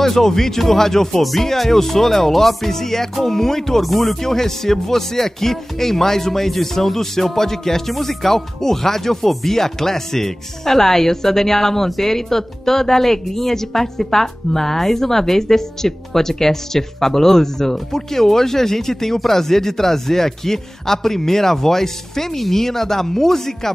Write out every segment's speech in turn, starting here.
Saudações ouvinte do Radiofobia, eu sou Léo Lopes e é com muito orgulho que eu recebo você aqui em mais uma edição do seu podcast musical, o Radiofobia Classics. Olá, eu sou a Daniela Monteiro e tô toda alegrinha de participar mais uma vez deste podcast fabuloso. Porque hoje a gente tem o prazer de trazer aqui a primeira voz feminina da música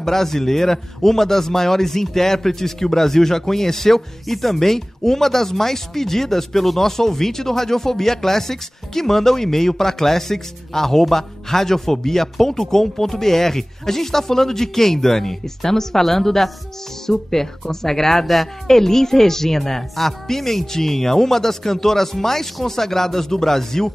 brasileira, uma das maiores intérpretes que o Brasil já conheceu e também uma das mais pedidas pelo nosso ouvinte do Radiofobia Classics, que manda o um e-mail para classics@radiofobia.com.br. A gente tá falando de quem, Dani? Estamos falando da super consagrada Elis Regina. A Pimentinha, uma das cantoras mais consagradas do Brasil,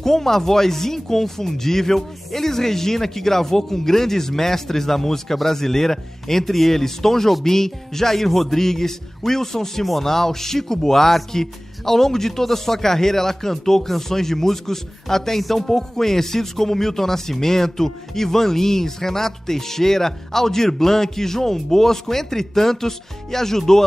com uma voz inconfundível. Elis Regina, que gravou com grandes mestres da música brasileira, entre eles Tom Jobim, Jair Rodrigues, Wilson Simonal, Chico Buarque. Ao longo de toda sua carreira, ela cantou canções de músicos até então pouco conhecidos como Milton Nascimento, Ivan Lins, Renato Teixeira, Aldir Blanc, João Bosco, entre tantos, e ajudou a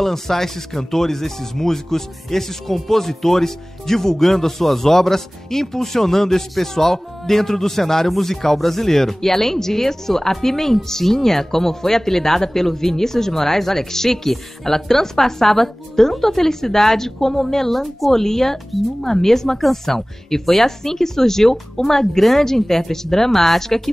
lançar esses cantores, esses músicos, esses compositores, divulgando as suas obras impulsionando esse pessoal dentro do cenário musical brasileiro. E além disso, a Pimentinha, como foi apelidada pelo Vinícius de Moraes, olha que chique, ela transpassava tanto a felicidade como melancolia numa mesma canção. E foi assim que surgiu uma grande intérprete dramática que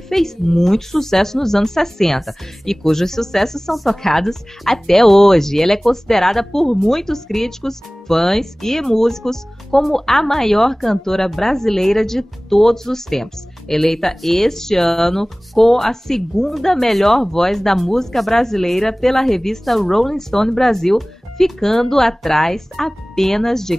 fez muito sucesso nos anos 60 e cujos sucessos são tocados até hoje. Ela é considerada por muitos críticos, fãs e músicos como a maior cantora brasileira de todos os tempos. Eleita este ano com a segunda melhor voz da música brasileira pela revista Rolling Stone Brasil, ficando atrás apenas de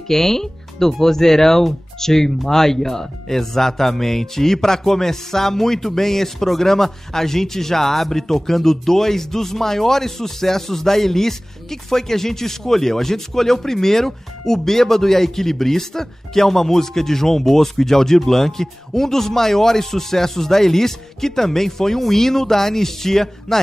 quem? Do vozeirão Tim Maia. Exatamente. E para começar muito bem esse programa, a gente já abre tocando dois dos maiores sucessos da Elis. O que, que foi que a gente escolheu? A gente escolheu primeiro O Bêbado e a Equilibrista, que é uma música de João Bosco e de Aldir Blanc, um dos maiores sucessos da Elis, que também foi um hino da anistia na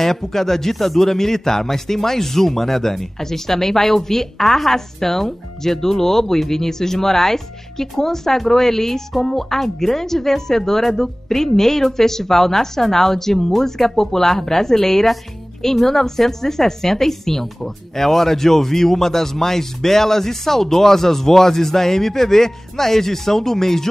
época da ditadura militar. Mas tem mais uma, né, Dani? A gente também vai ouvir Arrastão, de Edu Lobo e Vinícius de Moraes, que consagrou Elis como a grande vencedora do primeiro Festival Nacional de Música Popular Brasileira em 1965. É hora de ouvir uma das mais belas e saudosas vozes da MPB na edição do mês de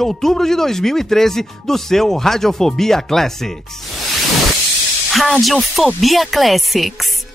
outubro de 2013 do seu Radiofobia Classics. Radiofobia Classics.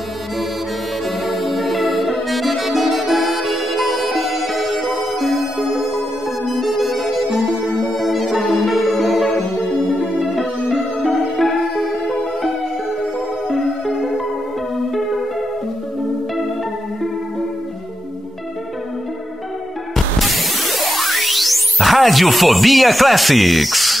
Radiofobia Classics.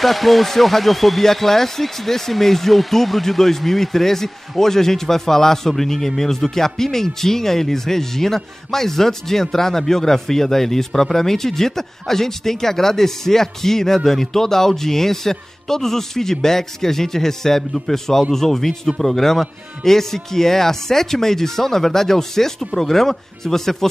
Volta com o seu Radiofobia Classics desse mês de outubro de 2013. Hoje a gente vai falar sobre ninguém menos do que a Pimentinha Elis Regina. Mas antes de entrar na biografia da Elis propriamente dita, a gente tem que agradecer aqui, né, Dani, toda a audiência todos os feedbacks que a gente recebe do pessoal, dos ouvintes do programa. Esse que é a sétima edição, na verdade é o sexto programa. Se você for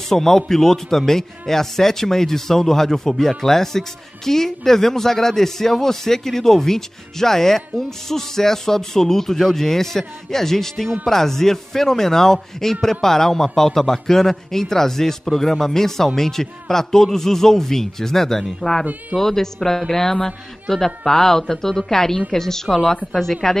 somar o piloto também, é a sétima edição do Radiofobia Classics, que devemos agradecer a você, querido ouvinte. Já é um sucesso absoluto de audiência e a gente tem um prazer fenomenal em preparar uma pauta bacana, em trazer esse programa mensalmente para todos os ouvintes, né, Dani? Claro, todo esse programa, toda a pauta, todo o carinho que a gente coloca a fazer cada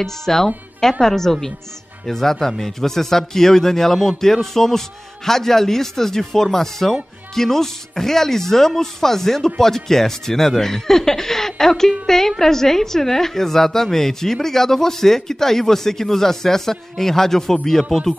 edição é para os ouvintes. Exatamente. Você sabe que eu e Daniela Monteiro somos radialistas de formação que nos realizamos fazendo podcast, né, Dani? é o que tem pra gente, né? Exatamente. E obrigado a você que tá aí, você que nos acessa em radiofobia.com.br,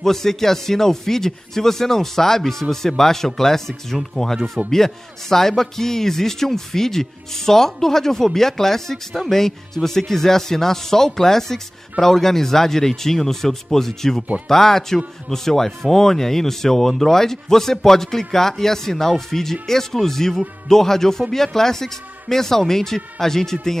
você que assina o feed. Se você não sabe, se você baixa o Classics junto com Radiofobia, saiba que existe um feed só do Radiofobia Classics também. Se você quiser assinar só o Classics para organizar direitinho no seu dispositivo portátil, no seu iPhone aí, no seu Android, você pode clicar e assinar o feed exclusivo do Radiofobia Classics. Mensalmente a gente tem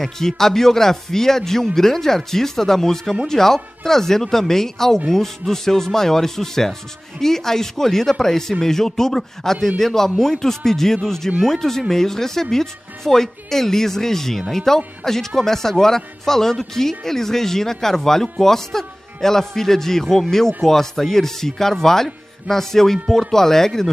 aqui a biografia de um grande artista da música mundial, trazendo também alguns dos seus maiores sucessos. E a escolhida para esse mês de outubro, atendendo a muitos pedidos de muitos e-mails recebidos, foi Elis Regina. Então a gente começa agora falando que Elis Regina Carvalho Costa, ela filha de Romeu Costa e Erci Carvalho, nasceu em Porto Alegre, no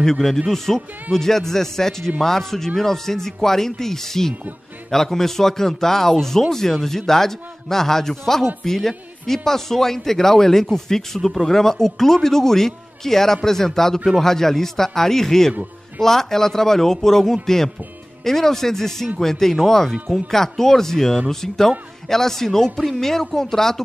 Rio Grande do Sul, no dia 17 de março de 1945. Ela começou a cantar aos 11 anos de idade na rádio Farroupilha e passou a integrar o elenco fixo do programa O Clube do Guri, que era apresentado pelo radialista Ari Rego. Lá ela trabalhou por algum tempo. Em 1959, com 14 anos, então, ela assinou o primeiro contrato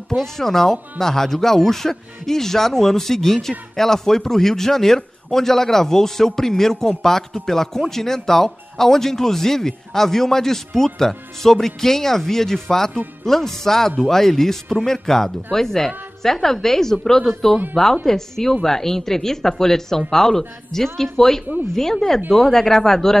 profissional na Rádio Gaúcha e já no ano seguinte ela foi para o Rio de Janeiro, onde ela gravou seu primeiro compacto pela Continental, aonde inclusive havia uma disputa sobre quem havia de fato lançado a Elis para o mercado. Pois é, Certa vez, o produtor Walter Silva, em entrevista à Folha de São Paulo, diz que foi um vendedor da gravadora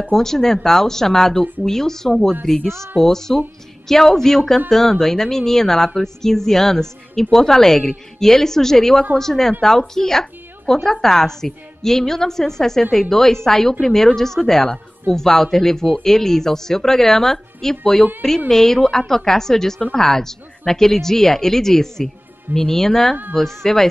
Continental chamado Wilson Rodrigues Poço que a ouviu cantando, ainda menina, lá pelos 15 anos, em Porto Alegre. E ele sugeriu à Continental que a contratasse. E em 1962 saiu o primeiro disco dela. O Walter levou Elisa ao seu programa e foi o primeiro a tocar seu disco no rádio. Naquele dia, ele disse: Menina, você vai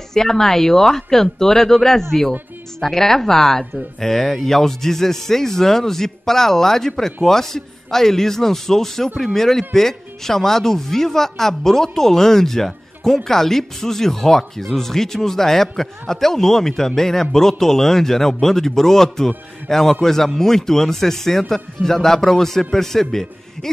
ser a maior cantora do Brasil. Está gravado. É, e aos 16 anos e pra lá de precoce, a Elis lançou seu primeiro LP chamado Viva a Brotolândia com calypsos e rocks, os ritmos da época, até o nome também, né? Brotolândia, né? O bando de broto, é uma coisa muito anos 60, já dá para você perceber. Em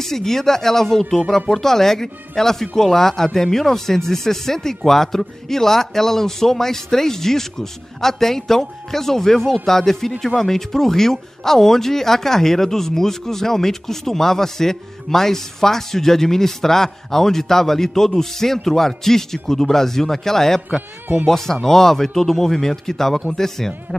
seguida, ela voltou para Porto Alegre, ela ficou lá até 1964 e lá ela lançou mais três discos, até então resolver voltar definitivamente para o Rio, aonde a carreira dos músicos realmente costumava ser mais fácil de administrar, aonde estava ali todo o centro artístico do Brasil naquela época, com bossa nova e todo o movimento que estava acontecendo. Era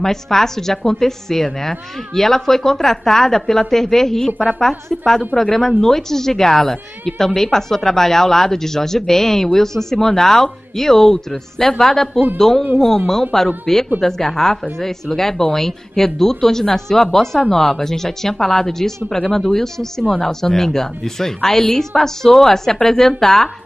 mais fácil de acontecer, né? E ela foi contratada pela TV Rio para participar do programa Noites de Gala e também passou a trabalhar ao lado de Jorge Ben, Wilson Simonal e outros. Levada por Dom Romão para o Beco das Garrafas, esse lugar é bom, hein? Reduto onde nasceu a bossa nova. A gente já tinha falado disso no programa do Wilson Simonal, se eu não É, me engano. Isso aí. A Elis passou a se apresentar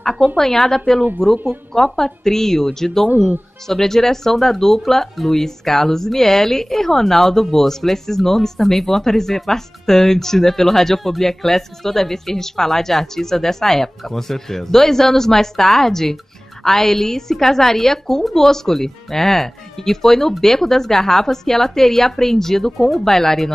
acompanhada pelo grupo Copa Trio de Dom 1, sob a direção da dupla Luiz Carlos Miele e Ronaldo Bosco. Esses nomes também vão aparecer bastante né, pelo Radiofobia Classics toda vez que a gente falar de artista dessa época. Com certeza. Dois anos mais tarde, a Elis se casaria com o Boscoli, né? E foi no Beco das Garrafas que ela teria aprendido com o bailarino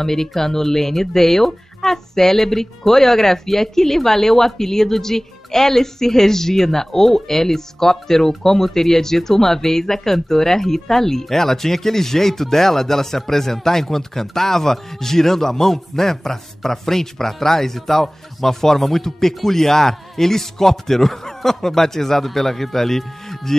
americano Lenny Dale a célebre coreografia que lhe valeu o apelido de Hélice Regina, ou helicóptero, como teria dito uma vez a cantora Rita Lee. É, Ela tinha aquele jeito dela, dela se apresentar enquanto cantava, girando a mão, né, pra, pra frente, pra trás e tal. Uma forma muito peculiar. Helicóptero, batizado pela Rita Lee de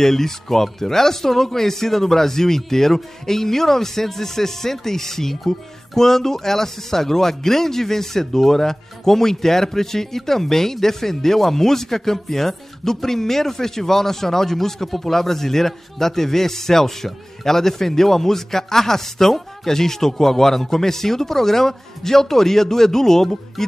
helicóptero. Ela se tornou conhecida no Brasil inteiro em 1965, quando ela se sagrou a grande vencedora como intérprete e também defendeu a música campeã do primeiro Festival Nacional de Música Popular Brasileira da TV Excelsior. Ela defendeu a música Arrastão, que a gente tocou agora no comecinho do programa, de autoria do Edu Lobo e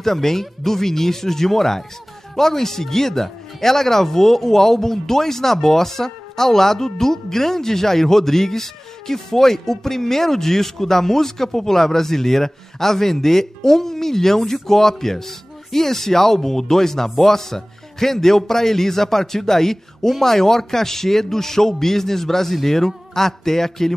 também do Vinícius de Moraes. Logo em seguida, ela gravou o álbum Dois na Bossa, ao lado do grande Jair Rodrigues, que foi o primeiro disco da música popular brasileira a vender um milhão de cópias. E esse álbum, o Dois na Bossa, rendeu para Elisa a partir daí o maior cachê do show business brasileiro até aquele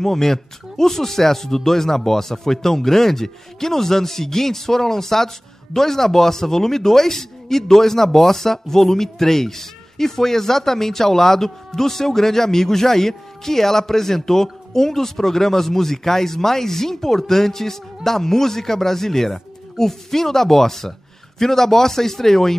momento. O sucesso do Dois na Bossa foi tão grande que nos anos seguintes foram lançados Dois na Bossa Volume 2 e Dois na Bossa Volume 3 e foi exatamente ao lado do seu grande amigo Jair que ela apresentou um dos programas musicais mais importantes da música brasileira, o Fino da Bossa. Fino da Bossa estreou em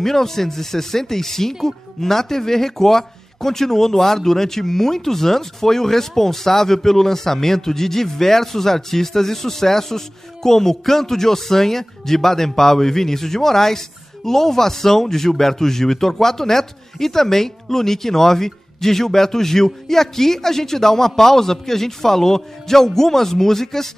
1965 na TV Record, continuou no ar durante muitos anos, foi o responsável pelo lançamento de diversos artistas e sucessos, como Canto de Ossanha, de Baden Powell e Vinícius de Moraes, Louvação, de Gilberto Gil e Torquato Neto, e também Lunique 9, de Gilberto Gil. E aqui a gente dá uma pausa, porque a gente falou de algumas músicas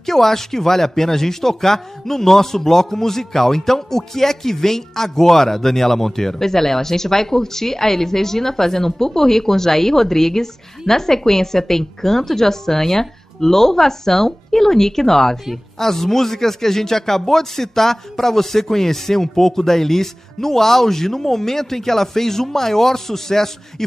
que eu acho que vale a pena a gente tocar no nosso bloco musical. Então, o que é que vem agora, Daniela Monteiro? Pois é, Léo, a gente vai curtir a Elis Regina fazendo um pupurri com Jair Rodrigues. Na sequência tem Canto de Ossanha, Louvação e Lunique 9. As músicas que a gente acabou de citar para você conhecer um pouco da Elis no auge, no momento em que ela fez o maior sucesso e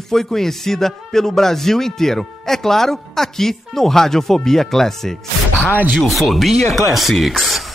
foi conhecida pelo Brasil inteiro. É claro, aqui no Radiofobia Classics. Radiofobia Classics.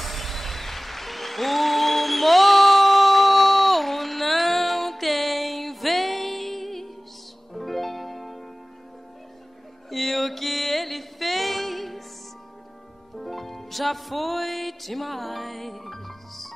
Já foi demais.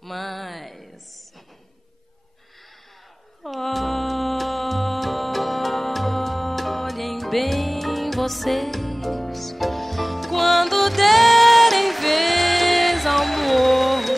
Mas. Olhem bem vocês quando derem vez ao morro,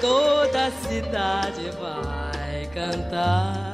toda a cidade vai cantar.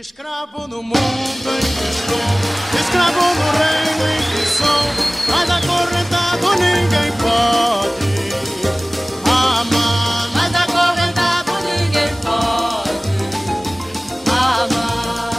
Escravo no mundo em que estou, escravo no reino em que sou, mas acorrentado ninguém pode amar. Mas acorrentado ninguém pode amar.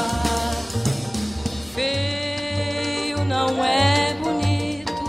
Feio não é bonito,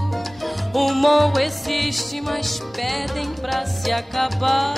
o morro existe, mas pedem pra se acabar.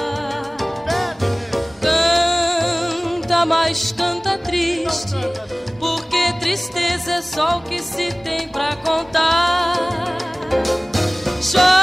Canta, mas canta triste, porque tristeza é só o que se tem pra contar. Chora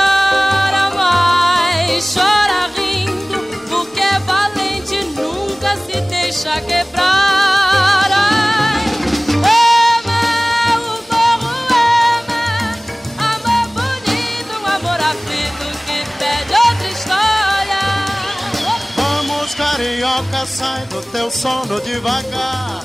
sai do teu sono devagar.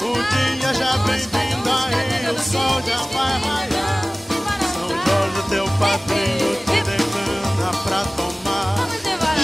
O dia já vem vindo aí, o sol já vai raiar. São Jorge, teu padrinho, te demanda pra tomar.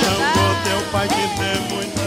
Chamou teu pai que tem muitas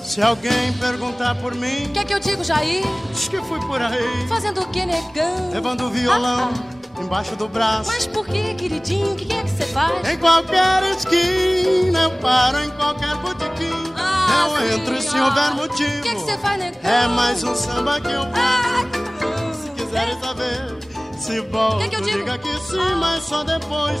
Se alguém perguntar por mim, o que é que eu digo, Jair? Diz que fui por aí. Fazendo o que, negão? Levando o violão. Embaixo do braço. Mas por que, queridinho? O que é que você faz? Em qualquer esquina, eu paro em qualquer botequim. Ah, eu sim, entro se ah. houver motivo. O que é que você faz, negão? É mais um samba que eu faço. Ah, se quiseres é. saber, se é volto, que eu diga que sim, ah. mas só depois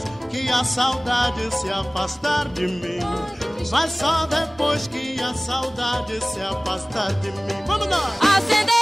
que a saudade se afastar de mim. Mas só depois que a saudade se afastar de mim. Vamos lá! Acender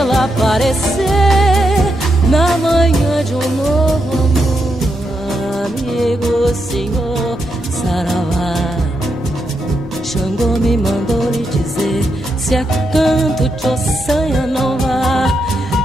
estrela aparecer na manhã de um novo amor, amigo senhor Saravá. Xangô me mandou lhe dizer se é canto de ossanha não vá,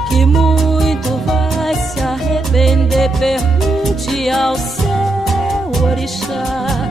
que muito vai se arrepender. Pergunte ao seu orixá.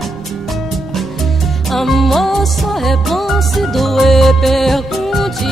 Amor só é bom se doer, pergunte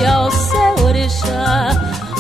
ao seu orixá.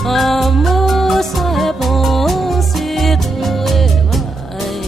Amor só é bom se doer. Vai,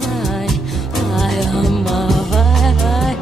vai, vai amar, vai, vai,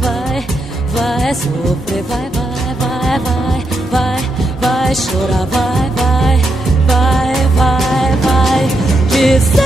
vai, vai sofrer, vai, vai, vai, vai, vai, vai chorar, vai, vai, vai, vai, vai dizer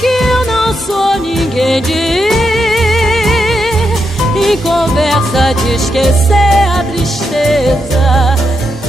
que eu não sou ninguém de conversa de esquecer a tristeza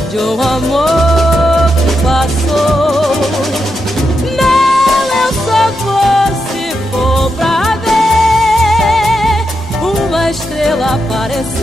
de um amor que passou. Não, eu só vou se for pra ver uma estrela aparecer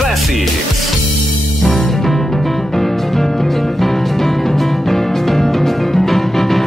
Classics.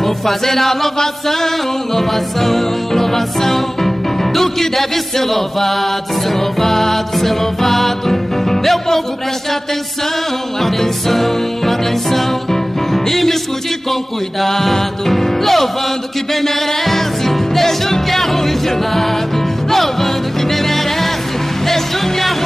Vou fazer a louvação, louvação, louvação do que deve ser louvado, ser louvado, ser louvado. Meu povo preste atenção, atenção, atenção e me escute com cuidado, louvando que bem merece, deixa o que é ruim de lado, louvando que bem merece, deixa o que é ruim.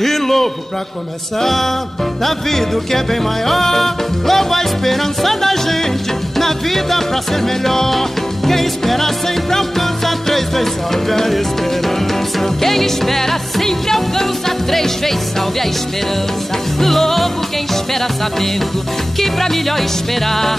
E louvo pra começar, na vida o que é bem maior. Louvo a esperança da gente, na vida pra ser melhor. Quem espera sempre alcança, três vezes salve a esperança. Quem espera sempre alcança, três vezes salve a esperança. Louvo quem espera sabendo que pra melhor esperar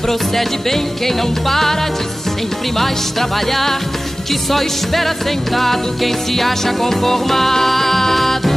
procede bem quem não para de sempre mais trabalhar. Que só espera sentado quem se acha conformado.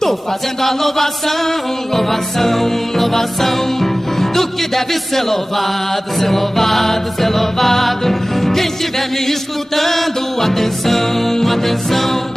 Tô fazendo a louvação, louvação, louvação do que deve ser louvado, ser louvado, ser louvado. Quem estiver me escutando, atenção, atenção,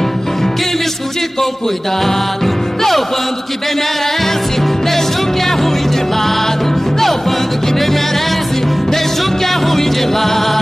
que me escute com cuidado, louvando que bem merece, deixa o que é ruim de lado, louvando que bem merece, deixa o que é ruim de lado.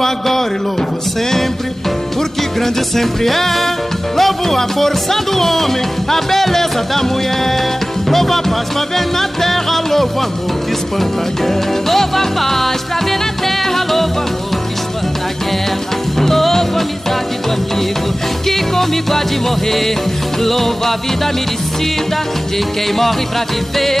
Sempre, porque grande sempre é. Louvo a força do homem, a beleza da mulher. Louvo a paz pra ver na terra, louvo amor que espanta a guerra. Louvo a paz pra ver na terra, louvo amor que espanta a guerra. Louvo a amizade do amigo que comigo há de morrer. Louvo a vida merecida de quem morre pra viver.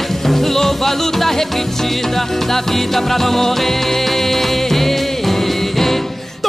Louvo a luta repetida da vida pra não morrer.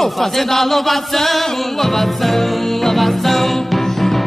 Tô fazendo a louvação, louvação, louvação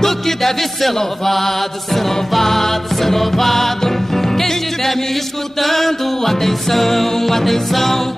do que deve ser louvado, ser louvado, ser louvado. Quem estiver me escutando, atenção, atenção.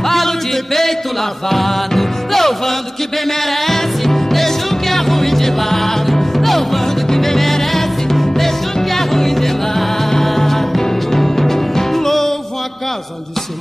Falo de peito lavado, louvando que bem merece, deixa o que é ruim de lado, louvando que bem merece, deixa o que é ruim de lado. Louvo a casa onde se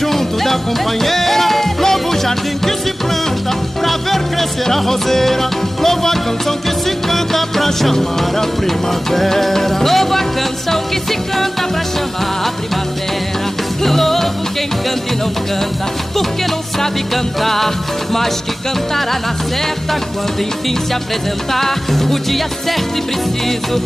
junto da companheira. Louvo o jardim que se planta, pra ver crescer a roseira. Louvo a canção que se canta, pra chamar a primavera. Louvo a canção que se canta pra chamar a primavera. Louvo quem canta e não canta, porque não sabe cantar. Mas que cantará na certa quando enfim se apresentar. O dia certo e preciso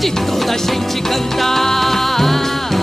de toda a gente cantar.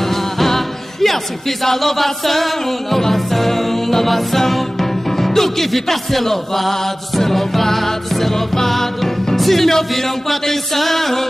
E assim fiz a louvação, louvação, louvação do que vi pra ser louvado, ser louvado, ser louvado. Se me ouviram com atenção,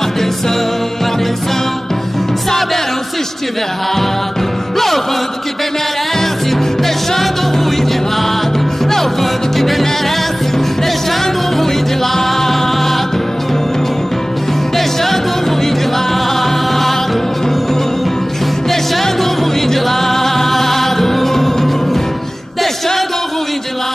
atenção, atenção, saberão se estiver errado. Louvando que bem merece, deixando o ruim de lado. Louvando que bem merece, deixando o ruim de lado.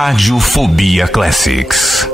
Radiofobia Classics.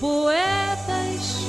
Poetas,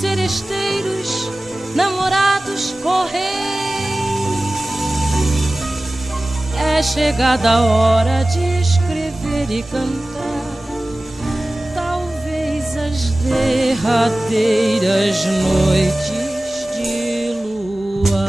seresteiros, namorados, correi. É chegada a hora de escrever e cantar. Derradeiras noites de lua.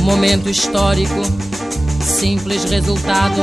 Momento histórico, simples resultado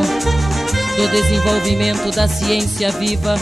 do desenvolvimento da ciência viva.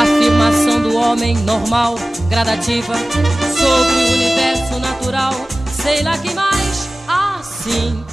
Afirmação do homem normal, gradativa, sobre o universo natural. Sei lá que mais, assim.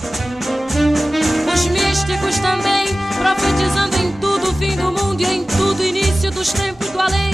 Os místicos também, profetizando dos tempos do além.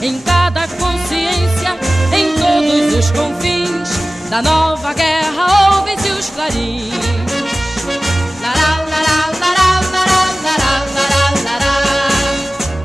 Em cada consciência, em todos os confins da nova guerra, ouvem-se os clarins.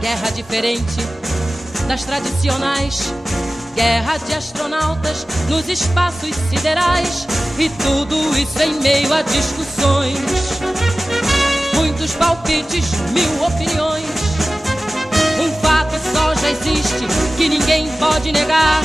Guerra diferente das tradicionais. Guerra de astronautas nos espaços siderais. E tudo isso em meio a discussões. Muitos palpites, mil opiniões. Já existe que ninguém pode negar.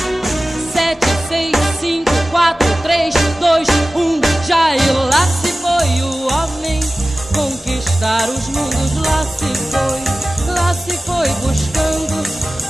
7, 6, 5, 4, 3, 2, 1. Já e lá se foi o homem conquistar os mundos. Lá se foi, lá se foi buscando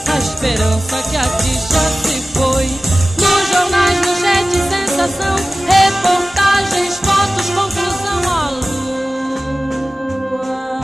a esperança que aqui já se foi. Nos jornais, manchete, sensação, reportagens, fotos, conclusão. A lua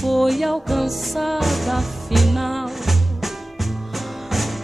foi alcançada afinal.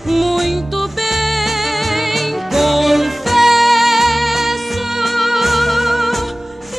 Muito bem, confesso,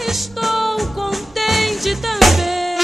estou contente também.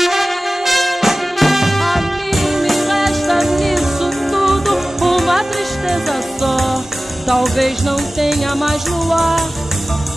A mim me resta nisso tudo uma tristeza só. Talvez não tenha mais luar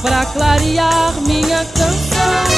pra clarear minha canção.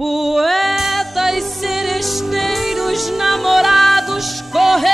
Poetas, seresteiros, namorados, correis.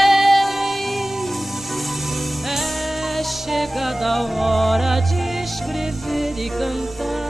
É chegada a hora de escrever e cantar.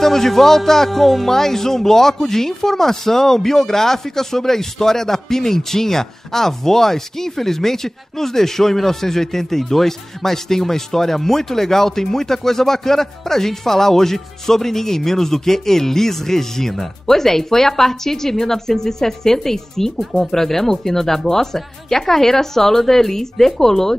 Estamos de volta com mais um bloco de informação biográfica sobre a história da Pimentinha, a voz que infelizmente nos deixou em 1982, mas tem uma história muito legal, tem muita coisa bacana pra gente falar hoje sobre ninguém menos do que Elis Regina. Pois é, e foi a partir de 1965, com o programa O Fino da Bossa, que a carreira solo da Elis decolou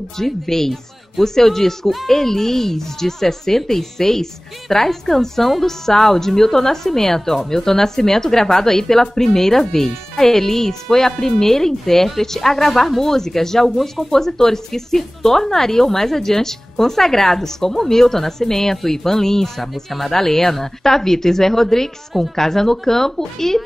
de vez. O seu disco Elis, de 66, traz Canção do Sal, de Milton Nascimento. Ó, Milton Nascimento gravado aí pela primeira vez. A Elis foi a primeira intérprete a gravar músicas de alguns compositores que se tornariam mais adiante consagrados, como Milton Nascimento, Ivan Lins, a música Madalena, Tavito e Zé Rodrigues, com Casa no Campo, e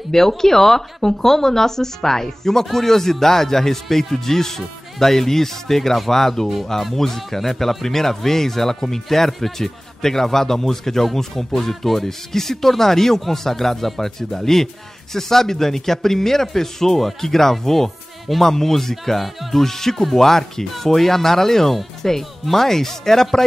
Belchior, com Como Nossos Pais. E uma curiosidade a respeito disso, da Elis ter gravado a música, né, pela primeira vez, ela como intérprete, ter gravado a música de alguns compositores que se tornariam consagrados a partir dali. Você sabe, Dani, que a primeira pessoa que gravou uma música do Chico Buarque foi a Nara Leão. Sei. Mas era pra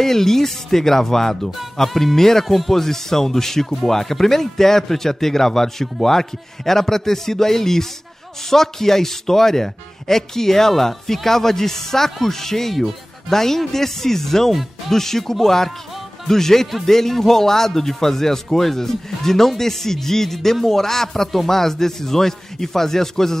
Elis ter gravado a primeira composição do Chico Buarque. A primeira intérprete a ter gravado Chico Buarque era pra ter sido a Elis. Só que a história é que ela ficava de saco cheio da indecisão do Chico Buarque. Do jeito dele enrolado de fazer as coisas, de não decidir, de demorar pra tomar as decisões e fazer as coisas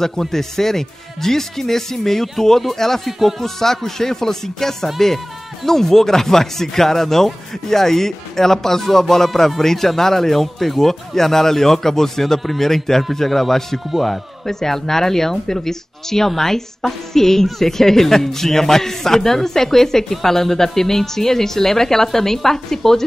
acontecerem. Diz que nesse meio todo ela ficou com o saco cheio e falou assim: Quer saber? Não vou gravar esse cara não. E aí ela passou a bola pra frente, a Nara Leão pegou e a Nara Leão acabou sendo a primeira intérprete a gravar Chico Buarque. Pois é, a Nara Leão, pelo visto, tinha mais paciência que a Elis. Tinha né? mais saco. E dando sequência aqui, falando da Pimentinha, a gente lembra que ela também participou de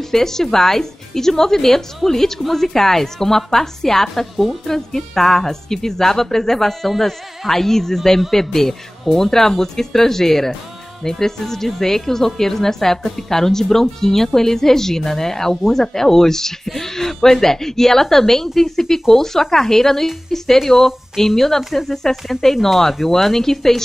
festivais e de movimentos político-musicais, como a Passeata contra as Guitarras, que visava a preservação das raízes da MPB, contra a música estrangeira. Nem preciso dizer que os roqueiros nessa época ficaram de bronquinha com Elis Regina, né? Alguns até hoje. pois é. E ela também intensificou sua carreira no exterior, em 1969, o ano em que fez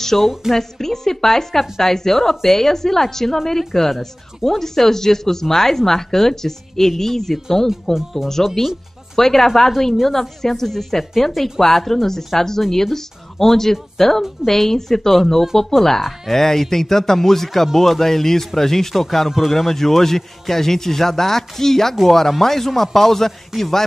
show nas principais capitais europeias e latino-americanas. Um de seus discos mais marcantes, Elise Tom, com Tom Jobim, foi gravado em 1974 nos Estados Unidos, onde também se tornou popular. É, e tem tanta música boa da Elis pra gente tocar no programa de hoje que a gente já dá aqui agora mais uma pausa e vai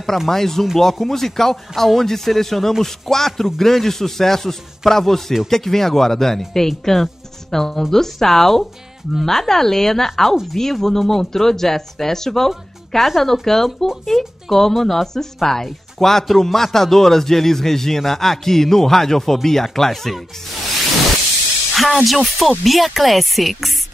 pra mais um bloco musical aonde selecionamos quatro grandes sucessos pra você. O que é que vem agora, Dani? Tem Canção do Sal, Madalena ao vivo no Montreux Jazz Festival, Casa no Campo e Como Nossos Pais. Quatro matadoras de Elis Regina aqui no Radiofobia Classics. Radiofobia Classics.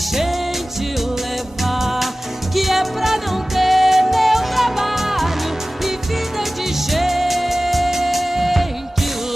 Vida de gente levar. Que é pra não ter meu trabalho e vida de gente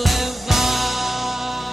levar.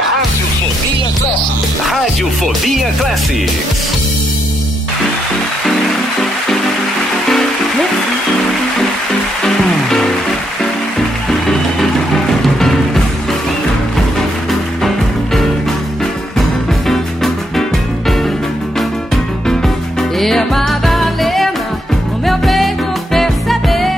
Radiofobia Classics. Radiofobia Classics.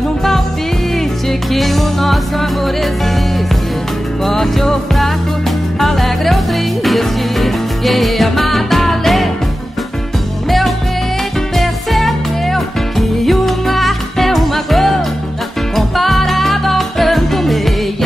Num palpite que o nosso amor existe. Forte ou fraco, alegre ou triste. Que amada lei, o meu peito percebeu que o mar é uma gota comparado ao pranto ei.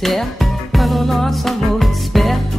Certo, mas no nosso amor desperta.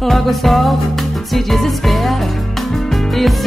Logo o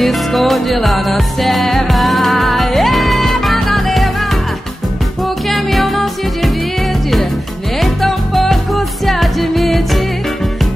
esconde lá na serra. Ê, Madalena, o que meu não se divide, nem tão pouco se admite.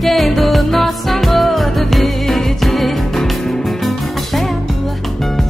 Quem do nosso amor duvide,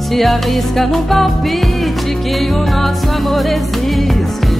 se arrisca num palpite que o nosso amor existe.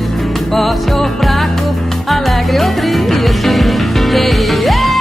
Forte ou fraco, alegre ou triste. Yeah,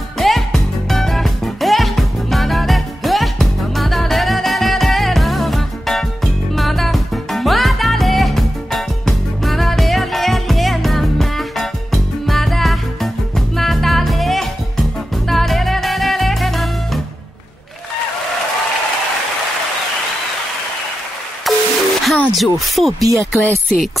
Rádio Fobia Classics.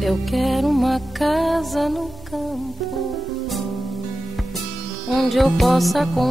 Eu quero uma casa no campo onde eu possa compor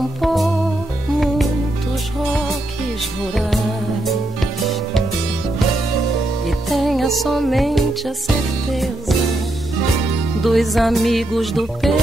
amigos do peito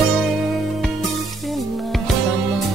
e nada mais.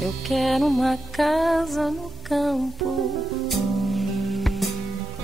Eu quero uma casa no campo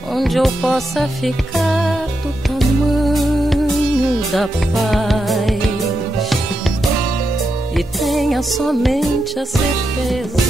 onde eu possa ficar do tamanho da paz e tenha somente a certeza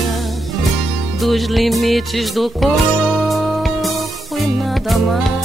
dos limites do corpo e nada mais.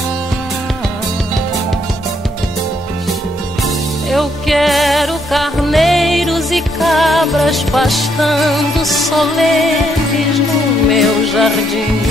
Quero carneiros e cabras pastando solenes no meu jardim.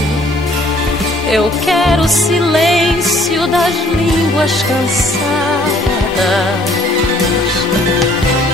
Eu quero o silêncio das línguas cansadas.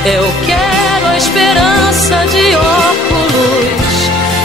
Eu quero a esperança de óculos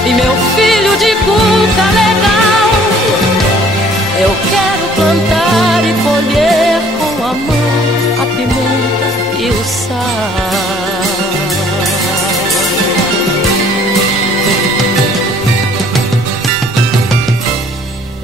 e meu filho de cuca legal. Eu quero plantar e colher com a mão a pimenta e o sal.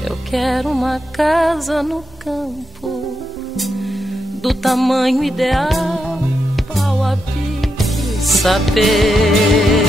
Eu quero uma casa no campo do tamanho ideal, pau a pique, saber.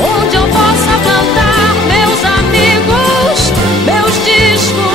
Onde eu possa plantar meus amigos, meus discos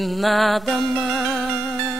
e nada mais.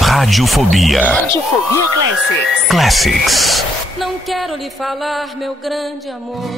Radiofobia. Radiofobia Classics. Classics. Não quero lhe falar, meu grande amor,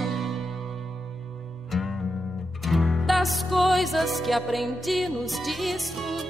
das coisas que aprendi nos discos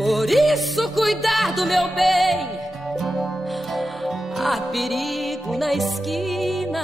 Por isso, cuidar do meu bem. Há perigo na esquina.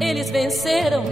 Eles venceram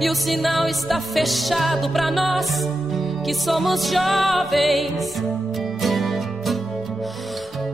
e o sinal está fechado para nós que somos jovens.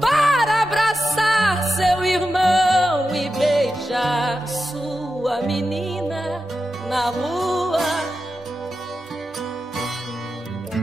Para abraçar seu irmão e beijar sua menina na rua.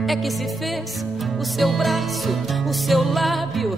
É que se fez o seu braço, o seu lábio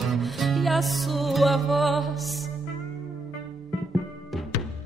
e a sua voz.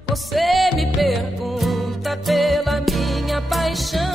Você me pergunta pela minha paixão.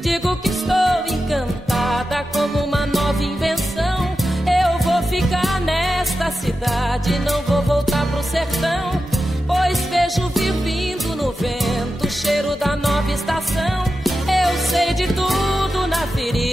Digo que estou encantada como uma nova invenção. Eu vou ficar nesta cidade, não vou voltar pro sertão. Pois vejo vir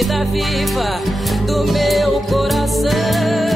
ferida viva do meu coração.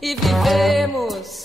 E vivemos.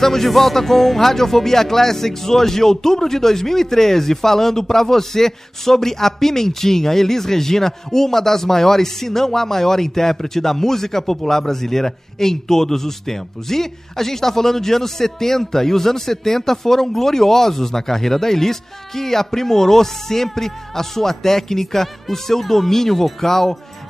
Estamos de volta com Radiofobia Classics hoje, outubro de 2013, falando pra você sobre a Pimentinha, Elis Regina, uma das maiores, se não a maior intérprete da música popular brasileira em todos os tempos. E a gente tá falando de anos 70, e os anos 70 foram gloriosos na carreira da Elis, que aprimorou sempre a sua técnica, o seu domínio vocal,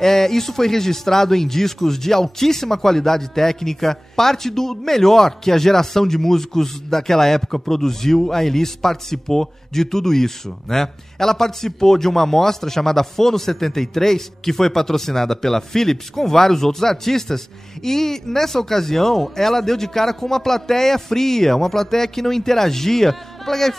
É, isso foi registrado em discos de altíssima qualidade técnica, parte do melhor que a geração de músicos daquela época produziu. A Elis participou de tudo isso, né? Ela participou de uma mostra chamada Fono 73, que foi patrocinada pela Philips, com vários outros artistas, e nessa ocasião ela deu de cara com uma plateia fria, uma plateia que não interagia, uma plateia que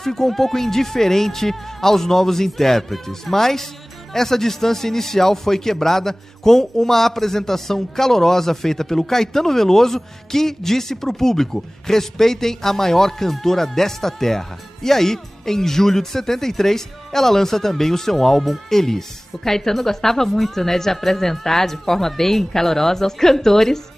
ficou um pouco indiferente aos novos intérpretes. Mas essa distância inicial foi quebrada com uma apresentação calorosa feita pelo Caetano Veloso, que disse para o público: respeitem a maior cantora desta terra. E aí, em julho de 73, ela lança também o seu álbum Elis. O Caetano gostava muito, né, de apresentar de forma bem calorosa os cantores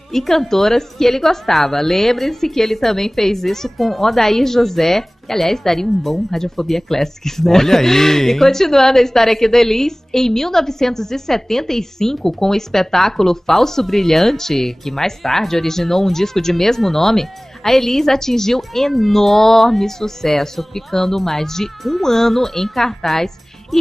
e cantoras que ele gostava. Lembre-se que ele também fez isso com Odair José, que aliás daria um bom Radiofobia Classics, né? Olha aí! e continuando a história aqui da Elis, em 1975, com o espetáculo Falso Brilhante, que mais tarde originou um disco de mesmo nome, a Elis atingiu enorme sucesso, ficando mais de um ano em cartaz e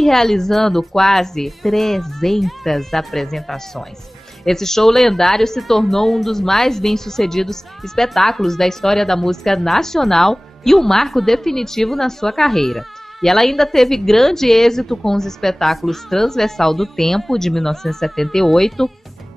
realizando quase 300 apresentações. Esse show lendário se tornou um dos mais bem-sucedidos espetáculos da história da música nacional e um marco definitivo na sua carreira. E ela ainda teve grande êxito com os espetáculos Transversal do Tempo, de 1978,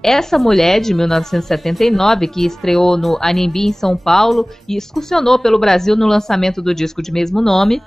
Essa Mulher, de 1979, que estreou no Anhembi, em São Paulo, e excursionou pelo Brasil no lançamento do disco de mesmo nome,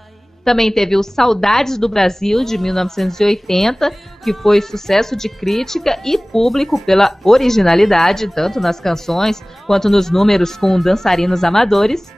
também teve o Saudades do Brasil, de 1980, que foi sucesso de crítica e público pela originalidade, tanto nas canções quanto nos números com dançarinos amadores.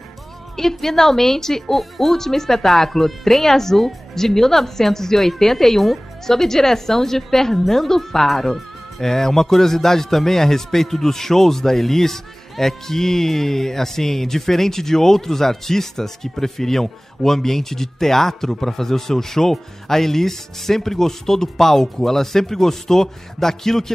E finalmente o último espetáculo, Trem Azul, de 1981, sob direção de Fernando Faro. É, uma curiosidade também a respeito dos shows da Elis é que, assim, diferente de outros artistas que preferiam o ambiente de teatro para fazer o seu show, a Elis sempre gostou do palco, ela sempre gostou daquilo que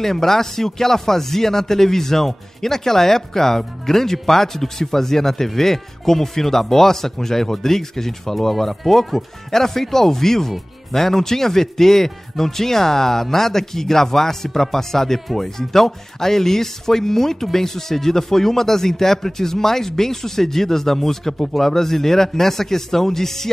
lembrasse o que ela fazia na televisão. E naquela época, grande parte do que se fazia na TV, como o Fino da Bossa com Jair Rodrigues, que a gente falou agora há pouco, era feito ao vivo né? Não tinha VT, não tinha nada que gravasse para passar depois. Então, a Elis foi muito bem sucedida, foi uma das intérpretes mais bem sucedidas da música popular brasileira nessa questão de se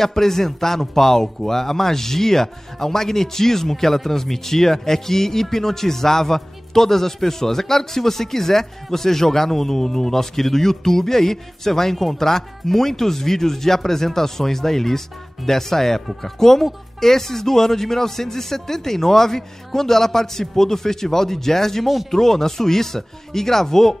apresentar no palco. A, a magia, o magnetismo que ela transmitia é que hipnotizava todas as pessoas. É claro que se você quiser, você jogar no, no, no, nosso querido YouTube aí, você vai encontrar muitos vídeos de apresentações da Elis dessa época. Como esses do ano de 1979, quando ela participou do Festival de Jazz de Montreux, na Suíça, e gravou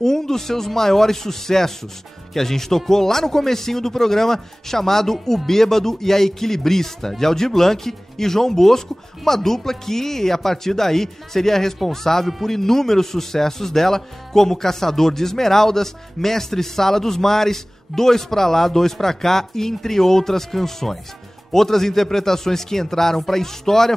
um dos seus maiores sucessos, que a gente tocou lá no comecinho do programa, chamado O Bêbado e a Equilibrista, de Aldir Blanc e João Bosco, uma dupla que, a partir daí, seria responsável por inúmeros sucessos dela, como Caçador de Esmeraldas, Mestre Sala dos Mares, Dois Pra Lá, Dois Pra Cá, entre outras canções. Outras interpretações que entraram para a história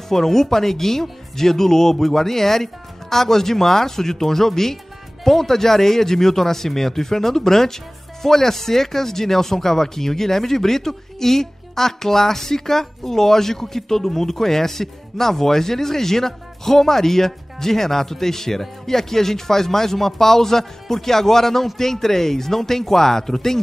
foram O Paneguinho, de Edu Lobo e Guarnieri, Águas de Março, de Tom Jobim, Ponta de Areia, de Milton Nascimento e Fernando Brant, Folhas Secas, de Nelson Cavaquinho e Guilherme de Brito, e a clássica, lógico que todo mundo conhece, na voz de Elis Regina, Romaria, de Renato Teixeira. E aqui a gente faz mais uma pausa, porque agora não tem três, não tem quatro, tem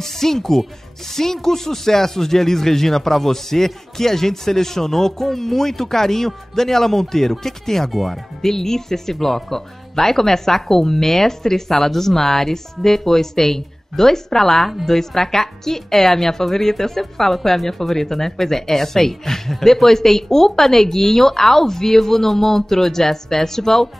cinco. Cinco sucessos de Elis Regina para você, que a gente selecionou com muito carinho. Daniela Monteiro, o que, que tem agora? Delícia esse bloco. Vai começar com Mestre Sala dos Mares, depois tem Dois pra lá, dois pra cá, que é a minha favorita. Eu sempre falo qual é a minha favorita, né? Pois é, é essa aí. Depois tem o Paneguinho ao vivo no Montreux Jazz Festival.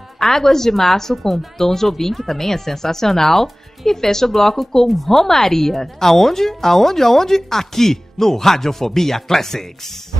Águas de Março com Tom Jobim, que também é sensacional. E fecha o bloco com Romaria. Aonde? Aonde? Aonde? Aqui, no Radiofobia Classics.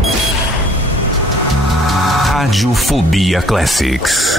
Radiofobia Classics.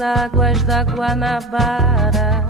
Águas da Guanabara,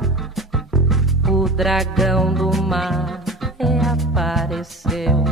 o dragão do mar reapareceu.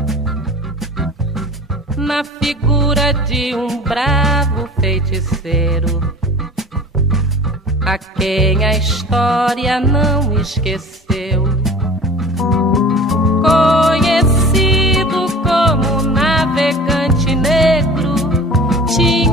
na figura de um bravo feiticeiro, a quem a história não esqueceu. Conhecido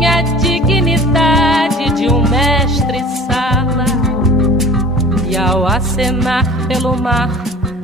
a dignidade de um mestre-sala. E ao acenar pelo mar,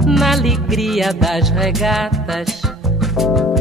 na alegria das regatas,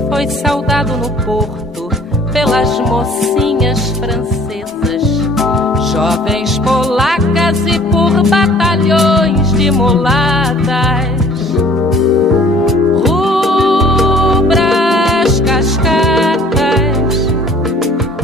foi saudado no porto pelas mocinhas francesas, jovens polacas e por batalhões de mulatas.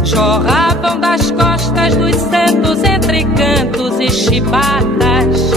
Jorravam das costas dos santos entre cantos e chibatas,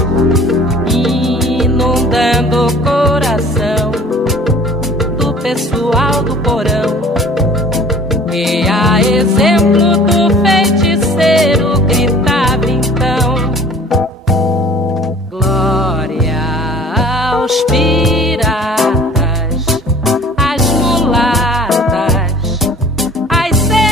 inundando o coração do pessoal do porão. E a exemplo do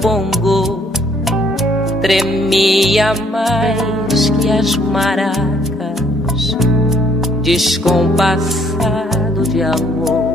bongo tremia mais que as maracas, descompassado de amor.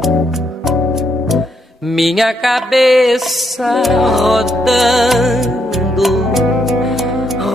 Minha cabeça rodando,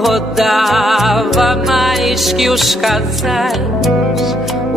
rodava mais que os casais,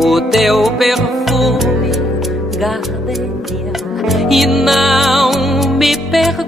o teu perfume, gardenia, e não me perguntes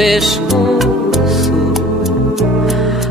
pescoço,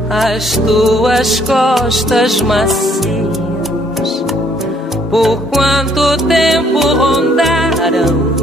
as tuas costas macias. Por quanto tempo rondaram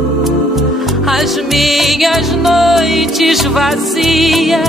as minhas noites vazias?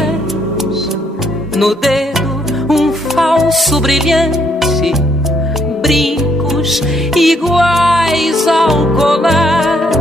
No dedo um falso brilhante, brincos iguais ao colar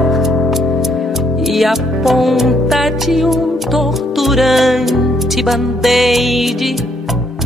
e a ponta de um torturante band-aid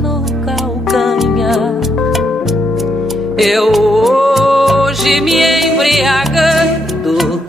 no calcanhar. Eu hoje me embriagando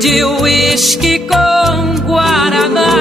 de uísque com guaraná.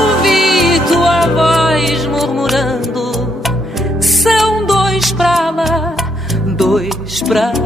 Ouvi tua voz murmurando: são dois pra lá, dois pra cá.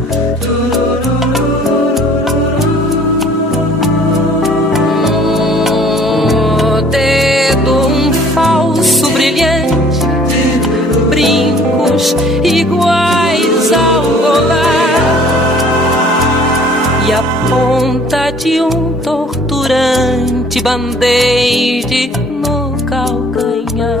Band-aid no calcanhar.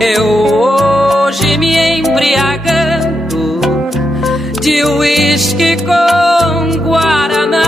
Eu hoje me embriagando de uísque com guaraná.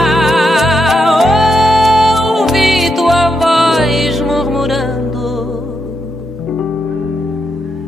Ouvi tua voz murmurando.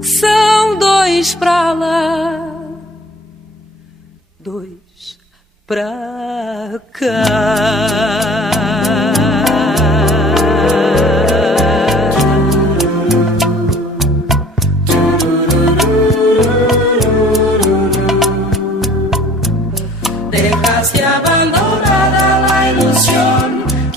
São dois pra lá, dois pra cá.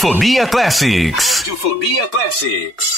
Radiofobia Classics. Radiofobia Classics.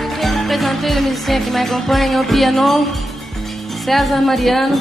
Eu queria apresentar o musicien que me acompanha, o piano, César Mariano.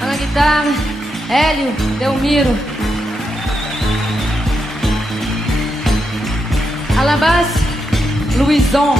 Na guitarra, Hélio Delmiro. Alabás, Luizon.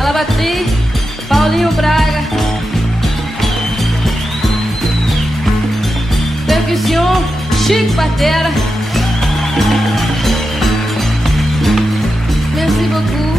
Alabatri, Paulinho Braga. Percussion, Chico Batera. Merci beaucoup.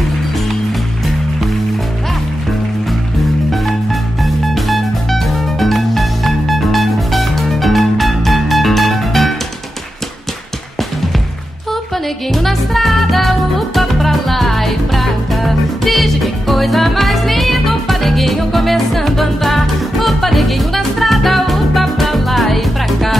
Opa, neguinho na estrada, upa pra lá e pra cá. Diz que coisa mais linda, opa, neguinho começando a andar. Opa, neguinho na estrada, upa pra lá e pra cá.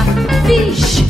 Vixe,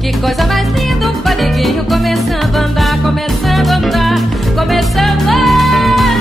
que coisa mais linda, opa, neguinho começando a andar, começando a andar, começando a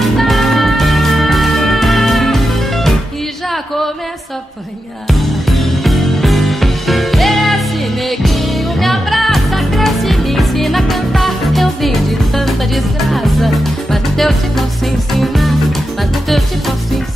andar. E já começa a apanhar. Esse neguinho me abraça, cresce, me ensina a cantar. Eu de tanta desgraça, mas teu te posso ensinar. Mas teu te posso ensinar.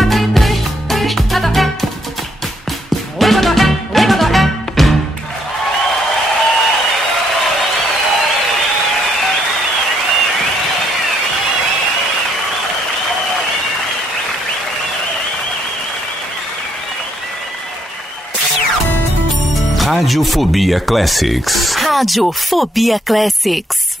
Radiofobia Classics. Radiofobia Classics.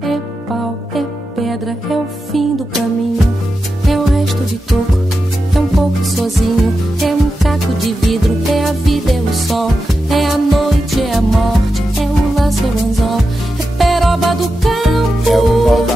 É pau, é pedra, é o fim do caminho. É o resto de toco, é um pouco sozinho. É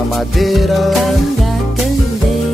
da madeira,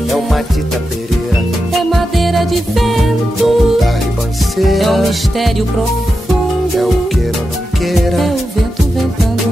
é o Matita Pereira, É madeira de vento, da ribanceira, é um mistério profundo. é o queira ou não queira, É o vento ventando,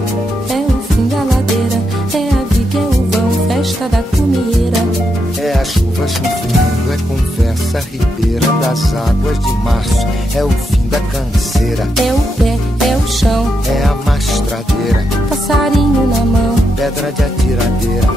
é o fim da ladeira, é a viga, é o vão, festa da comieira. é a chuva chovendo, é conversa ribeira das águas de março, é o fim da canseira, É o pé, é o chão, é a mastradeira, passarinho na mão, pedra de atiradeira,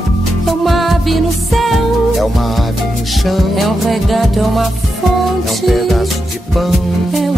é uma ave no céu, é uma ave no chão, é um regato, é uma é um fonte, pedaço de pão, é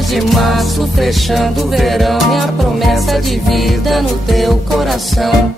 de março fechando o verão, é a promessa de vida no teu coração.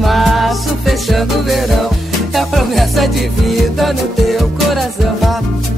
março fechando o verão. É promessa de vida no teu coração.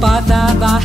Padaba,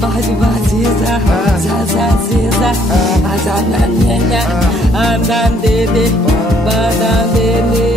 bade baziza, zazaziza, azananena, andandede, bandandele,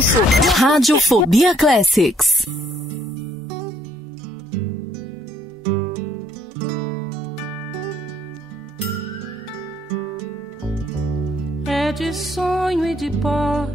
Radiofo Radiofobia Classics. é de sonho e de pó,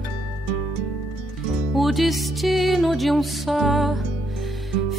o destino de um só.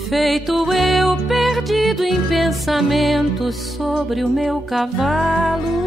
Feito eu perdido em pensamentos sobre o meu cavalo.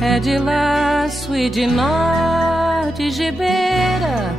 É de laço e de nó, de gibeira,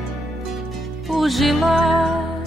o giló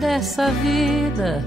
dessa vida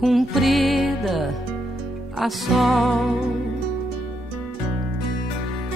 cumprida a sol.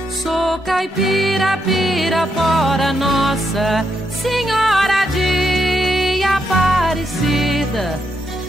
Sou caipira, pirapora, nossa Senhora de Aparecida.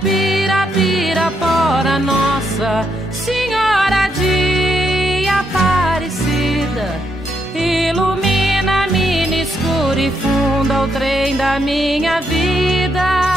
Caipira, pirapora, nossa senhora de Aparecida. Ilumina-me no escuro e funda o trem da minha vida.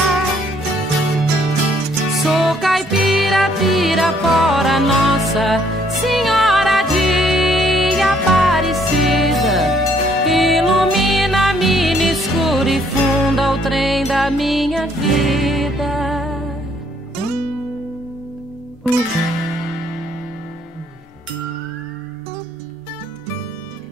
Sou caipira, pirapora, nossa senhora de Aparecida. Ilumina-me no escuro e funda o trem da minha vida.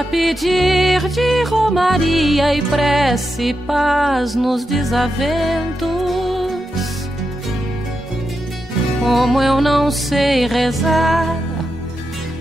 Pra pedir de romaria e prece paz nos desaventos. Como eu não sei rezar,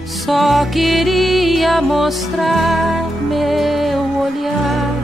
só queria mostrar meu olhar,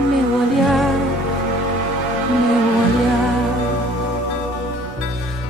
meu olhar, meu olhar.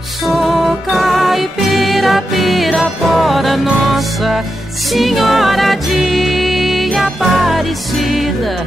Sou caipira, pirapora, nossa senhora de Aparecida.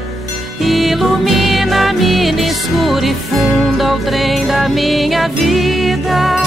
Ilumina-me no escuro e funda o trem da minha vida.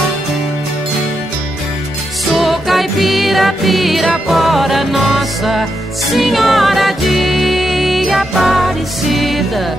Sou caipira, pirapora, nossa senhora de Aparecida.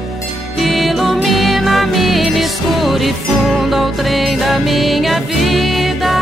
Ilumina-me no escuro e funda o trem da minha vida.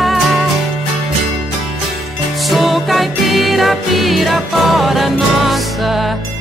Caipira, pirapora, nossa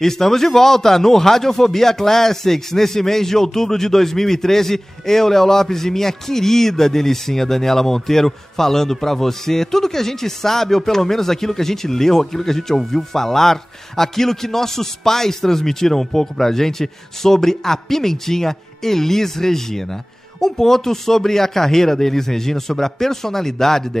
Estamos de volta no Radiofobia Classics. Nesse mês de outubro de 2013, eu, Léo Lopes e minha querida delicinha Daniela Monteiro falando pra você tudo que a gente sabe, ou pelo menos aquilo que a gente leu, aquilo que a gente ouviu falar, aquilo que nossos pais transmitiram um pouco pra gente sobre a pimentinha Elis Regina. Um ponto sobre a carreira da Elis Regina, sobre a personalidade da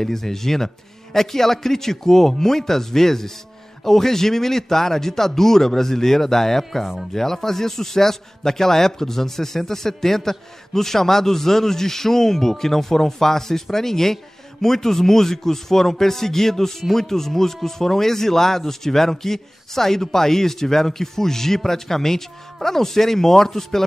Elis Regina, é que ela criticou muitas vezes o regime militar, a ditadura brasileira da época, onde ela fazia sucesso, daquela época dos anos 60, 70, nos chamados anos de chumbo, que não foram fáceis para ninguém. Muitos músicos foram perseguidos, muitos músicos foram exilados, tiveram que sair do país, tiveram que fugir praticamente para não serem mortos pela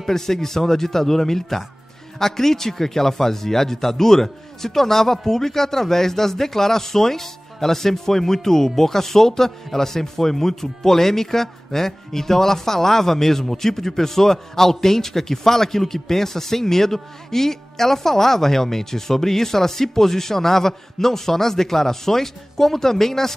perseguição da ditadura militar. A crítica que ela fazia à ditadura se tornava pública através das declarações ela sempre foi muito boca solta, ela sempre foi muito polêmica, né? Então ela falava mesmo, o tipo de pessoa autêntica que fala aquilo que pensa sem medo e ela falava realmente sobre isso, ela se posicionava não só nas declarações, como também nas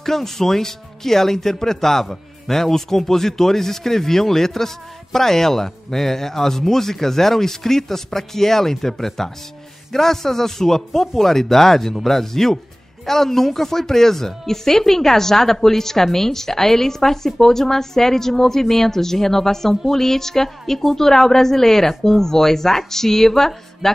canções que ela interpretava. Né, os compositores escreviam letras para ela. Né, as músicas eram escritas para que ela interpretasse. Graças à sua popularidade no Brasil, ela nunca foi presa. E sempre engajada politicamente, a Elis participou de uma série de movimentos de renovação política e cultural brasileira, com voz ativa da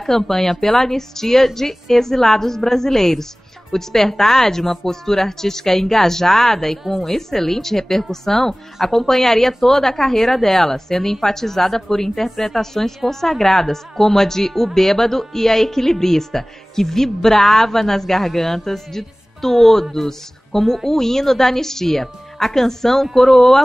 campanha pela anistia de exilados brasileiros. O despertar de uma postura artística engajada e com excelente repercussão acompanharia toda a carreira dela, sendo enfatizada por interpretações consagradas, como a de O Bêbado e A Equilibrista, que vibrava nas gargantas de todos, como o hino da anistia. A canção coroou a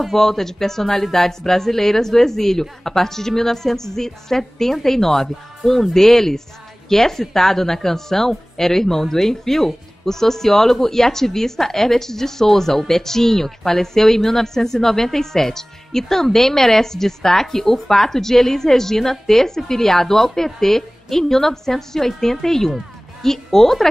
volta de personalidades brasileiras do exílio a partir de 1979. Um deles, que é citado na canção, era o irmão do Enfio, o sociólogo e ativista Herbert de Souza, o Betinho, que faleceu em 1997. E também merece destaque o fato de Elis Regina ter se filiado ao PT em 1981. E outra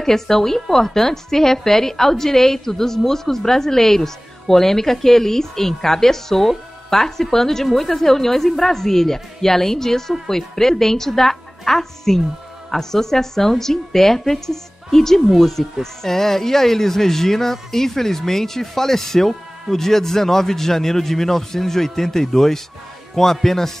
questão importante se refere ao direito dos músicos brasileiros, polêmica que Elis encabeçou, participando de muitas reuniões em Brasília. E além disso, foi presidente da ASSIM, Associação de Intérpretes e de Músicos. É, e a Elis Regina, infelizmente, faleceu no dia 19 de janeiro de 1982, com apenas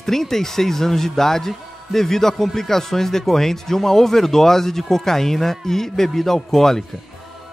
36 anos de idade, devido a complicações decorrentes de uma overdose de cocaína e bebida alcoólica.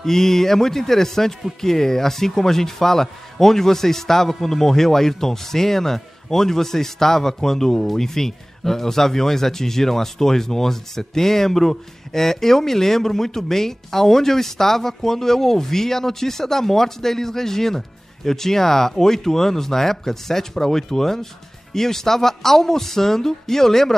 E é muito interessante porque, assim como a gente fala, onde você estava quando morreu Ayrton Senna, onde você estava quando, enfim, uh, os aviões atingiram as torres no 11 de setembro. É, eu me lembro muito bem aonde eu estava quando eu ouvi a notícia da morte da Elis Regina. Eu tinha oito anos na época, de sete para oito anos, e eu estava almoçando. E eu lembro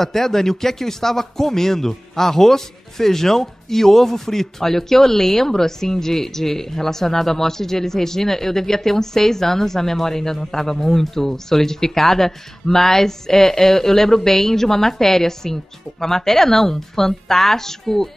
até, Dani, o que é que eu estava comendo: arroz, feijão e ovo frito. Olha, o que eu lembro, assim, de, de relacionado à morte de Elis Regina, eu devia ter uns seis anos, a memória ainda não estava muito solidificada, mas é, é, eu lembro bem de uma matéria, assim, tipo, uma matéria não, um fantástico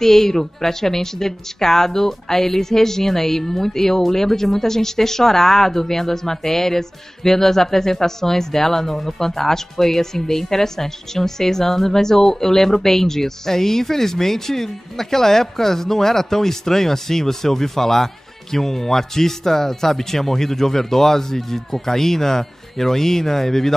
inteiro praticamente dedicado a Elis Regina e muito, eu lembro de muita gente ter chorado vendo as matérias, vendo as apresentações dela no, no Fantástico, foi assim bem interessante. Tinha uns seis anos, mas eu, eu lembro bem disso. É, infelizmente, naquela época não era tão estranho assim você ouvir falar que um artista, sabe, tinha morrido de overdose de cocaína, heroína e bebida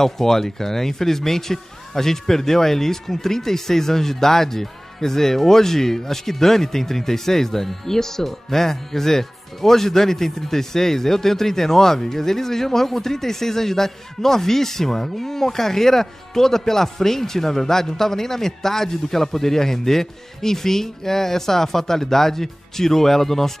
alcoólica, né? Infelizmente, a gente perdeu a Elis com 36 anos de idade. Quer dizer, hoje, acho que Dani tem 36, Dani. Isso. Né? Quer dizer, hoje Dani tem 36, eu tenho 39. Quer dizer, Elis Regina morreu com 36 anos de idade. Novíssima. Uma carreira toda pela frente, na verdade. Não estava nem na metade do que ela poderia render. Enfim, é, essa fatalidade tirou ela do nosso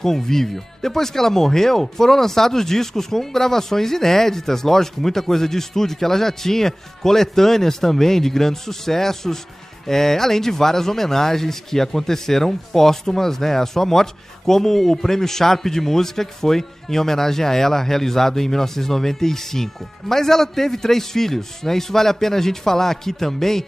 convívio. Depois que ela morreu, foram lançados discos com gravações inéditas, lógico, muita coisa de estúdio que ela já tinha, coletâneas também de grandes sucessos. É, além de várias homenagens que aconteceram póstumas né, à sua morte, como o prêmio Sharp de música, que foi em homenagem a ela, realizado em 1995. Mas ela teve três filhos, né? Isso vale a pena a gente falar aqui também.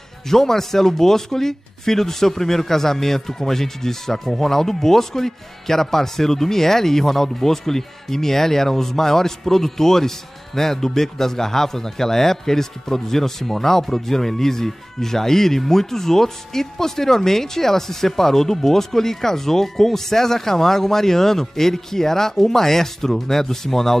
João Marcelo Boscoli, filho do seu primeiro casamento, como a gente disse, já com Ronaldo Boscoli, que era parceiro do Miele, e Ronaldo Boscoli e Miele eram os maiores produtores né, do Beco das Garrafas naquela época, eles que produziram Simonal, produziram Elise e Jair e muitos outros. E posteriormente ela se separou do Boscoli e casou com o César Camargo Mariano, ele que era o maestro né, do Simonal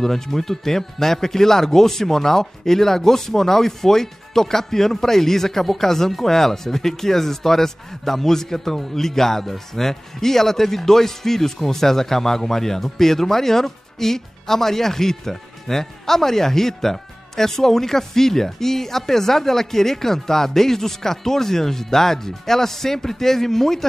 durante muito tempo. Na época que ele largou o Simonal, ele largou o Simonal e foi tocar piano para Elise, acabou casando com ela. Você vê que as histórias da música estão ligadas, né? E ela teve dois filhos com o César Camargo Mariano, Pedro Mariano e a Maria Rita né? A Maria Rita é sua única filha. E apesar dela querer cantar desde os 14 anos de idade, ela sempre teve muita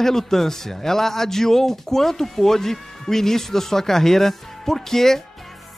relutância. Ela adiou o quanto pôde o início da sua carreira, porque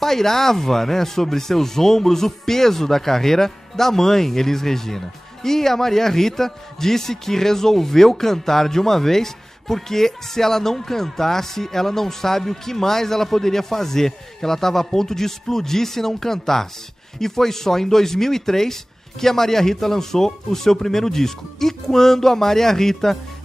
pairava, né, sobre seus ombros o peso da carreira da mãe, Elis Regina. E a Maria Rita disse que resolveu cantar de uma vez porque se ela não cantasse, ela não sabe o que mais ela poderia fazer. Ela estava a ponto de explodir se não cantasse. E foi só em 2003 que a Maria Rita lançou o seu primeiro disco. E quando a Maria Rita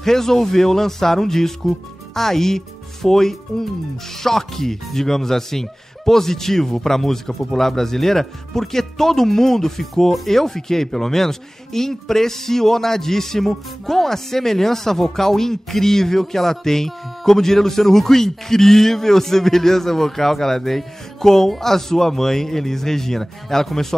resolveu lançar um disco, aí foi um choque, digamos assim, positivo para a música popular brasileira, porque todo mundo ficou, eu fiquei pelo menos, impressionadíssimo com a semelhança vocal incrível que ela tem, como diria Luciano Huck, incrível semelhança vocal que ela tem com a sua mãe Elis Regina. Ela começou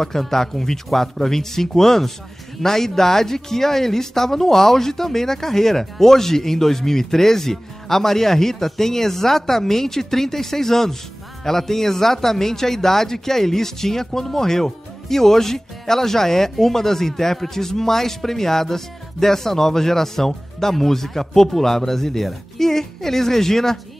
a cantar com 24 para 25 anos na idade que a Elis estava no auge também da carreira. Hoje, em 2013, a Maria Rita tem exatamente 36 anos. Ela tem exatamente a idade que a Elis tinha quando morreu. E hoje ela já é uma das intérpretes mais premiadas dessa nova geração da música popular brasileira. E Elis Regina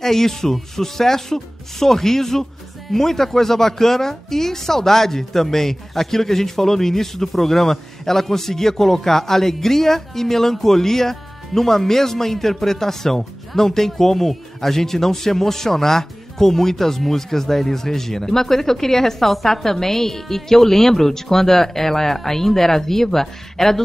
é isso: sucesso, sorriso, muita coisa bacana e saudade também. Aquilo que a gente falou no início do programa, ela conseguia colocar alegria e melancolia numa mesma interpretação. Não tem como a gente não se emocionar com muitas músicas da Elis Regina. E uma coisa que eu queria ressaltar também, e que eu lembro de quando ela ainda era viva, era do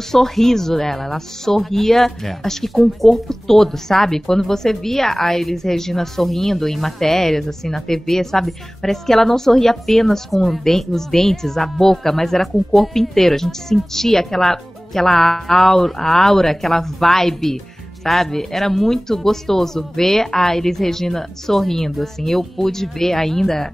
sorriso dela. Ela sorria, é. acho que com o corpo todo, sabe? Quando você via a Elis Regina sorrindo em matérias, assim, na TV, sabe? Parece que ela não sorria apenas com os dentes, a boca, mas era com o corpo inteiro. A gente sentia aquela, aquela aura, aura aquela vibe sabe? Era muito gostoso ver a Elis Regina sorrindo, assim. Eu pude ver ainda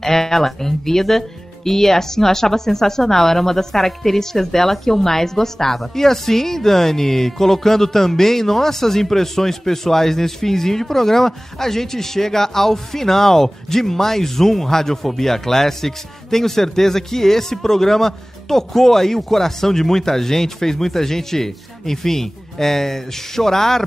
ela em vida e assim, eu achava sensacional. Era uma das características dela que eu mais gostava. E assim, Dani, colocando também nossas impressões pessoais nesse finzinho de programa, a gente chega ao final de mais um Radiofobia Classics. Tenho certeza que esse programa tocou aí o coração de muita gente, fez muita gente, enfim, é, chorar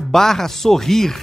barra sorrir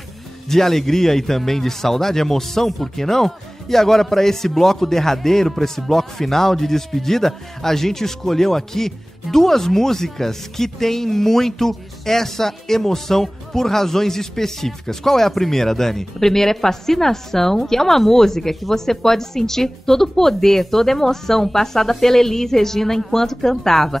de alegria e também de saudade, emoção, por que não? E agora para esse bloco derradeiro, para esse bloco final de despedida, a gente escolheu aqui duas músicas que têm muito essa emoção por razões específicas. Qual é a primeira, Dani? A primeira é Fascinação, que é uma música que você pode sentir todo o poder, toda a emoção passada pela Elis Regina enquanto cantava.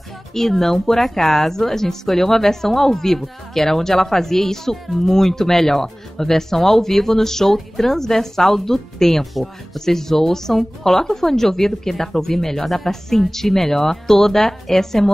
E não por acaso, a gente escolheu uma versão ao vivo, que era onde ela fazia isso muito melhor. Uma versão ao vivo no show Transversal do Tempo. Vocês ouçam, coloque o fone de ouvido porque dá para ouvir melhor, dá para sentir melhor toda essa emoção.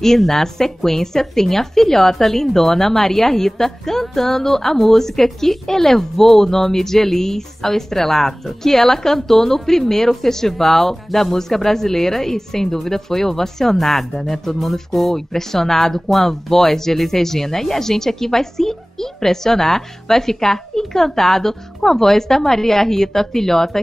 E na sequência tem a filhota lindona Maria Rita cantando a música que elevou o nome de Elis ao estrelato, que ela cantou no primeiro festival da música brasileira e sem dúvida foi ovacionada, né? Todo mundo ficou impressionado com a voz de Elis Regina e a gente aqui vai se impressionar, vai ficar encantado com a voz da Maria Rita Filhota,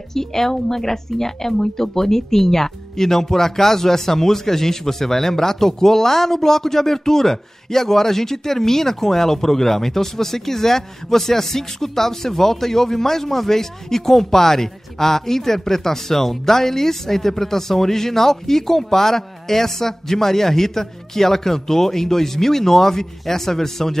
que é uma gracinha, é muito bonitinha. E não por acaso essa música, gente, você vai lembrar, tocou lá no bloco de abertura. E agora a gente termina com ela o programa. Então, se você quiser, você assim que escutar, você volta e ouve mais uma vez e compare a interpretação da Elis, a interpretação original, e compara essa de Maria Rita, que ela cantou em 2009, essa versão de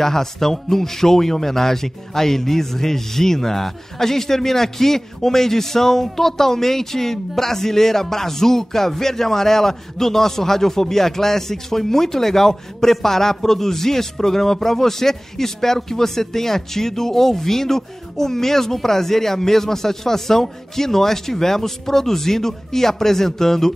Arrastão, num show em homenagem a Elis Regina. A gente termina aqui uma edição totalmente brasileira, brazuca, verde e amarela do nosso Radiofobia Classics. Foi muito legal preparar, produzir esse programa para você. Espero que você tenha tido ouvindo o mesmo prazer e a mesma satisfação que nós tivemos produzindo e apresentando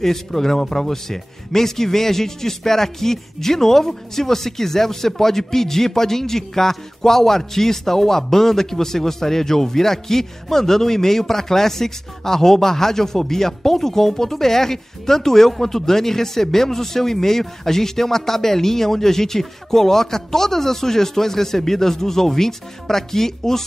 esse programa para você. Mês que vem a gente te espera aqui de novo. Se você quiser, você pode pedir, pode indicar qual artista ou a banda que você gostaria de ouvir aqui, mandando um e-mail para classics@radiofobia.com.br. Tanto eu quanto o Dani recebemos o seu e-mail. A gente tem uma tabelinha onde a gente coloca todas as sugestões recebidas dos ouvintes para que os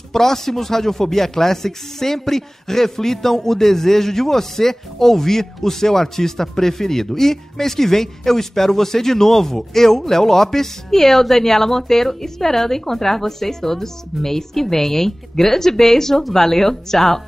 próximos Radiofobia Classics sempre reflitam o desejo de você ouvir o seu artista preferido. E mês que vem eu espero você de novo. Eu, Léo Lopes. E eu, Daniela Monteiro, esperando encontrar vocês todos mês que vem, hein? Grande beijo, valeu, tchau.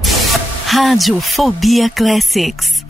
Radiofobia Classics.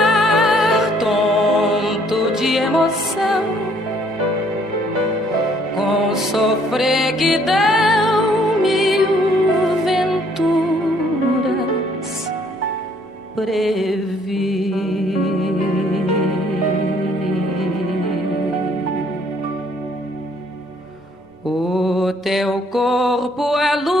Teu corpo é luz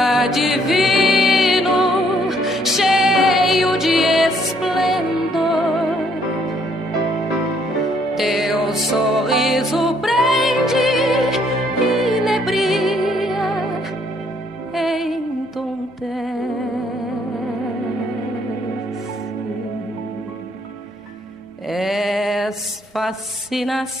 nasce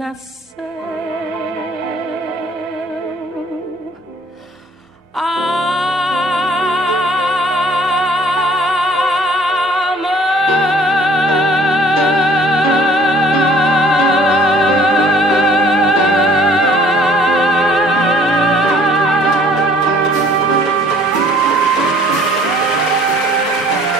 determinação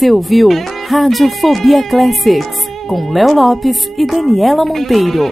Você ouviu Radiofobia Classics com Léo Lopes e Daniela Monteiro.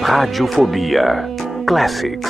Radiofobia Classics.